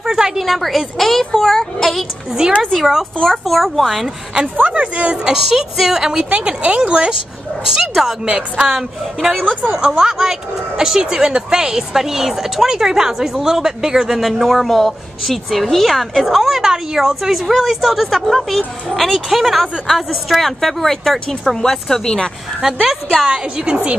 Fluffers' ID number is A4800441. And Fluffers is a Shih Tzu, and we think an English sheepdog mix. Um, you know, he looks a, a, lot like a Shih Tzu in the face, but he's 23 pounds, so he's a little bit bigger than the normal Shih Tzu. He um, is only about a year old, so he's really still just a puppy, and he came in as a, as a stray on February 13th from West Covina. Now this guy, as you can see,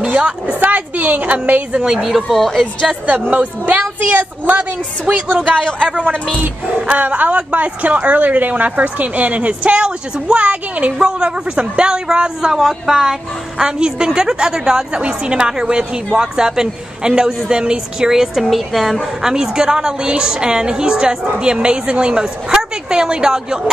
beyond, besides being amazingly beautiful, is just the most bounciest, loving, sweet little guy you'll ever want to meet. Um, I walked by his kennel earlier today when I first came in, and his tail was just wagging, and he rolled over for some belly rubs as I walked by. Um, he's been good with other dogs that we've seen him out here with. He walks up and, and noses them, and he's curious to meet them. Um, he's good on a leash, and he's just the amazingly most perfect family dog you'll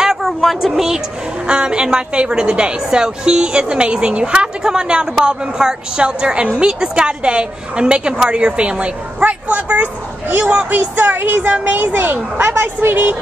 ever want to meet, um, and my favorite of the day. So he is amazing. You have to come on down to Baldwin Park Shelter and meet this guy today and make him part of your family. Right, Fluffers? You won't be sorry. He's amazing. Bye-bye, sweetie.